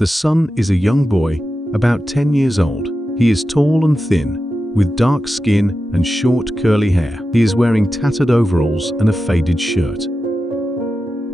The son is a young boy, about 10 years old. He is tall and thin, with dark skin and short curly hair. He is wearing tattered overalls and a faded shirt.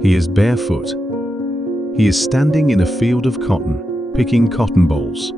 He is barefoot. He is standing in a field of cotton, picking cotton balls.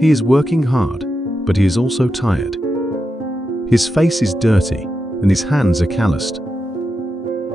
He is working hard, but he is also tired. His face is dirty and his hands are calloused.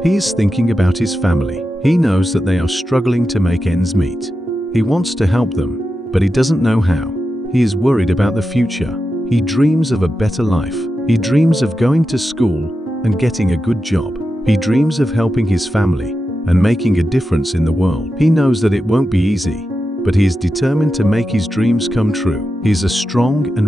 He is thinking about his family. He knows that they are struggling to make ends meet. He wants to help them, but he doesn't know how. He is worried about the future. He dreams of a better life. He dreams of going to school and getting a good job. He dreams of helping his family and making a difference in the world. He knows that it won't be easy, but he is determined to make his dreams come true. He is a strong and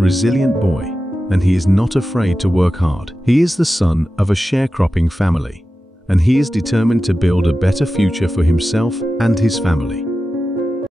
resilient boy, and he is not afraid to work hard. He is the son of a sharecropping family, and he is determined to build a better future for himself and his family.